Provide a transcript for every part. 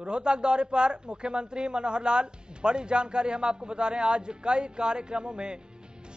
तो रोहतक दौरे पर मुख्यमंत्री मनोहर लाल, बड़ी जानकारी हम आपको बता रहे हैं, आज कई कार्यक्रमों में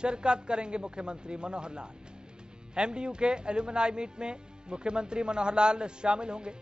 शिरकत करेंगे मुख्यमंत्री मनोहर लाल। एमडीयू के एल्यूमिनाई मीट में मुख्यमंत्री मनोहर लाल शामिल होंगे।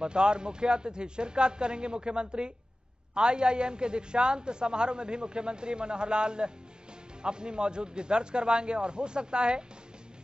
बतौर मुख्य अतिथि शिरकत करेंगे मुख्यमंत्री। आईआईएम के दीक्षांत समारोह में भी मुख्यमंत्री मनोहर लाल अपनी मौजूदगी दर्ज करवाएँगे और हो सकता है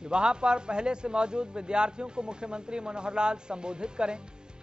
कि वहाँ पर पहले से मौजूद विद्यार्थियों को मुख्यमंत्री मनोहर लाल संबोधित करें।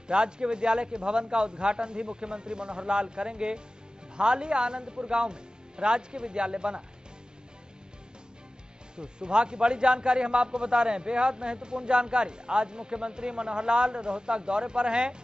राजकीय विद्यालय के भवन का उद्घाटन भी मुख्यमंत्री मनोहर लाल करेंगे। भाली आनंदपुर गाँव में राजकीय विद्यालय बना है। तो सुबह की बड़ी जानकारी हम आपको बता रहे हैं। बेहद महत्वपूर्ण जानकारी। आज मुख्यमंत्री मनोहर लाल रोहतक दौरे पर हैं,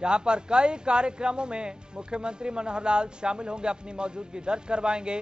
जहाँ पर कई कार्यक्रमों में मुख्यमंत्री मनोहर लाल शामिल होंगे, अपनी मौजूदगी दर्ज करवाएँगे।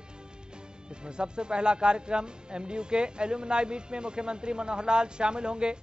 इसमें सबसे पहला कार्यक्रम एमडीयू के एल्यूमिनाई मीट में मुख्यमंत्री मनोहर लाल शामिल होंगे।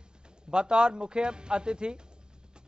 बतौर मुख्य अतिथि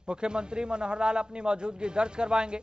मुख्यमंत्री मनोहर लाल अपनी मौजूदगी दर्ज करवाएँगे।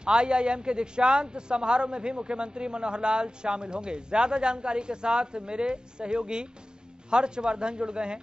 आईआईएम के दीक्षांत समारोह में भी मुख्यमंत्री मनोहर लाल शामिल होंगे। ज़्यादा जानकारी के साथ मेरे सहयोगी हर्षवर्धन जुड़ गए हैं।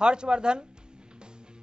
हर्षवर्धन,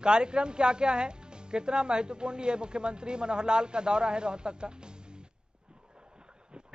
कार्यक्रम क्या क्या है? कितना महत्वपूर्ण ये मुख्यमंत्री मनोहर लाल का दौरा है रोहतक का?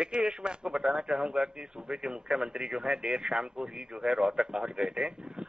देखिए यश मैं आपको बताना चाहूँगा कि सूबे के मुख्यमंत्री जो है, देर शाम को ही जो है रोहतक पहुँच गए थे।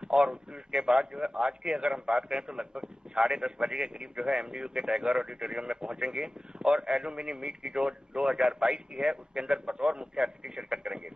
और उसके बाद जो है, आज की अगर हम बात करें तो लगभग साढ़े दस बजे के करीब जो है एमडीयू के टाइगर ऑडिटोरियम में पहुँचेंगे। और एल्यूमिनी मीट की जो 2022 की है, उसके अंदर बतौर मुख्य अतिथि शिरकत करेंगे।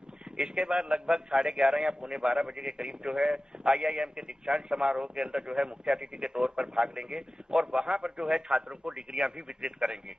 इसके बाद लगभग साढ़े ग्यारह या पौने बारह बजे के करीब जो है आईआईएम के दीक्षांत समारोह के अंदर जो है, मुख्य अतिथि के तौर पर भाग लेंगे। और वहाँ पर जो है, छात्रों को डिग्रियाँ भी वितरित करेंगे।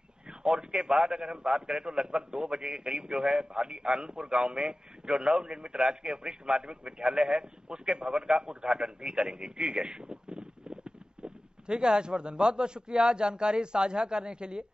और उसके बाद अगर हम बात करें तो लगभग दो बजे के करीब जो है भाली आनंदपुर गाँव में जो नवनिर्मित राजकीय वरिष्ठ माध्यमिक विद्यालय है, उसके भवन का उद्घाटन भी करेंगे। जी यश ठीक है, हर्षवर्धन बहुत बहुत शुक्रिया जानकारी साझा करने के लिए।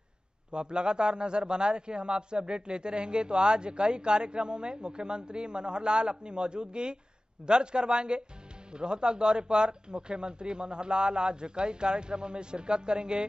तो आप लगातार नज़र बनाए रखिए, हम आपसे अपडेट लेते रहेंगे। तो आज कई कार्यक्रमों में मुख्यमंत्री मनोहर लाल अपनी मौजूदगी दर्ज करवाएँगे। रोहतक दौरे पर मुख्यमंत्री मनोहर लाल आज कई कार्यक्रमों में शिरकत करेंगे।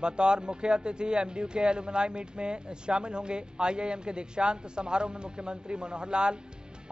बतौर मुख्य अतिथि एमडीयू के एलुमनाई मीट में शामिल होंगे। आईआईएम के दीक्षांत समारोह में मुख्यमंत्री मनोहर लाल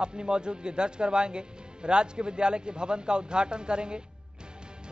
अपनी मौजूदगी दर्ज करवाएँगे। राज्य के विद्यालय के भवन का उद्घाटन करेंगे।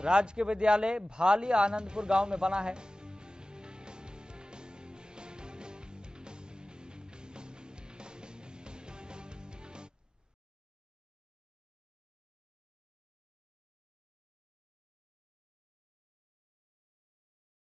राज्य के विद्यालय भाली आनंदपुर गाँव में बना है।